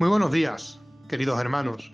Muy buenos días, queridos hermanos.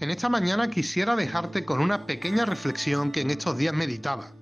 En esta mañana quisiera dejarte con una pequeña reflexión que en estos días meditaba.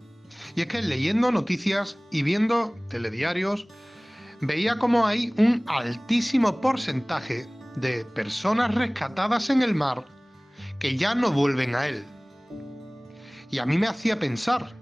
Y es que leyendo noticias y viendo telediarios, veía como hay un altísimo porcentaje de personas rescatadas en el mar que ya no vuelven a él. Y a mí me hacía pensar,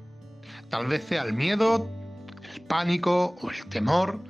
tal vez sea el miedo, el pánico o el temor,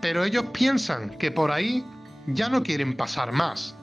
pero ellos piensan que por ahí ya no quieren pasar más.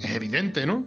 Es evidente, ¿no?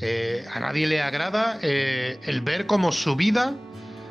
Eh, a nadie le agrada eh, el ver cómo su vida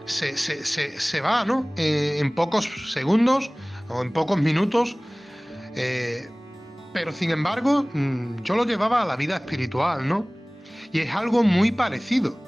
se, va, ¿no? Eh, en pocos segundos o en pocos minutos. pero sin embargo, mm, yo lo llevaba a la vida espiritual, ¿no? Y es algo muy parecido.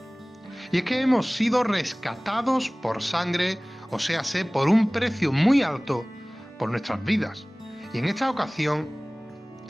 Y es que hemos sido rescatados por sangre, o sea, por un precio muy alto por nuestras vidas. Y en esta ocasión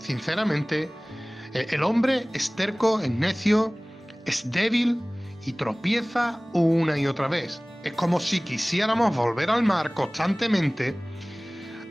Sinceramente, eh, el hombre es terco, es necio, es débil y tropieza una y otra vez. Es como si quisiéramos volver al mar constantemente,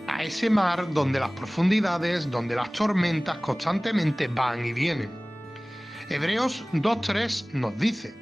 a ese mar donde las profundidades, donde las tormentas constantemente van y vienen. Hebreos 2.3 nos dice,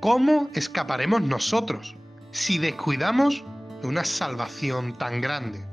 ¿cómo escaparemos nosotros si descuidamos de una salvación tan grande?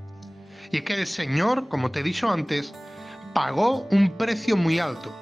Y es que el Señor, como te he dicho antes, pagó un precio muy alto.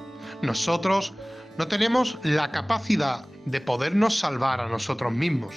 Nosotros no tenemos la capacidad de podernos salvar a nosotros mismos.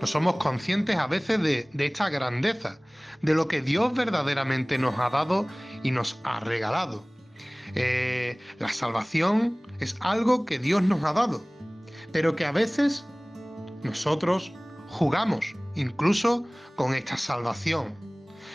No somos conscientes a veces de, esta grandeza, de lo que Dios verdaderamente nos ha dado y nos ha regalado. Eh, la salvación es algo que Dios nos ha dado, pero que a veces nosotros jugamos incluso con esta salvación.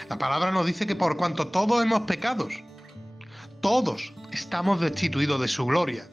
La palabra nos dice que por cuanto todos hemos pecado, todos estamos destituidos de su gloria.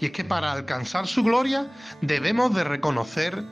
Y es que para alcanzar su gloria debemos de reconocer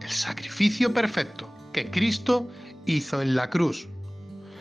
el sacrificio perfecto que Cristo hizo en la cruz.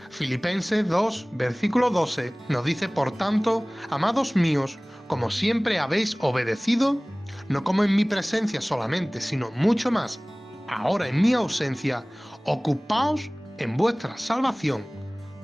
Filipenses 2, versículo 12 nos dice, por tanto, amados míos, como siempre habéis obedecido, no como en mi presencia solamente, sino mucho más, ahora en mi ausencia, ocupaos en vuestra salvación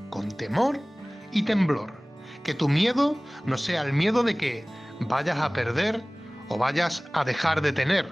con temor y temblor que tu miedo no sea el miedo de que vayas a perder o vayas a dejar de tener.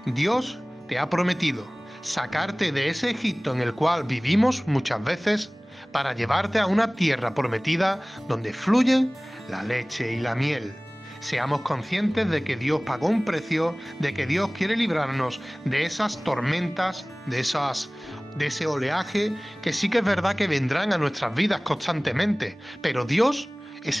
Dios te ha prometido sacarte de ese Egipto en el cual vivimos muchas veces para llevarte a una tierra prometida donde fluye la leche y la miel. Seamos conscientes de que Dios pagó un precio, de que Dios quiere librarnos de esas tormentas, de esas de ese oleaje que sí que es verdad que vendrán a nuestras vidas constantemente, pero Dios es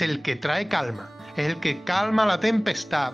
el que trae calma, es el que calma la tempestad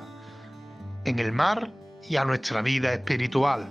en el mar y a nuestra vida espiritual.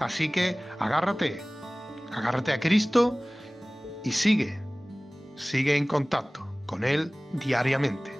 Así que agárrate, agárrate a Cristo y sigue, sigue en contacto con Él diariamente.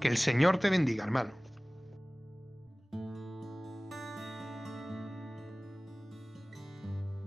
Que el Señor te bendiga, hermano.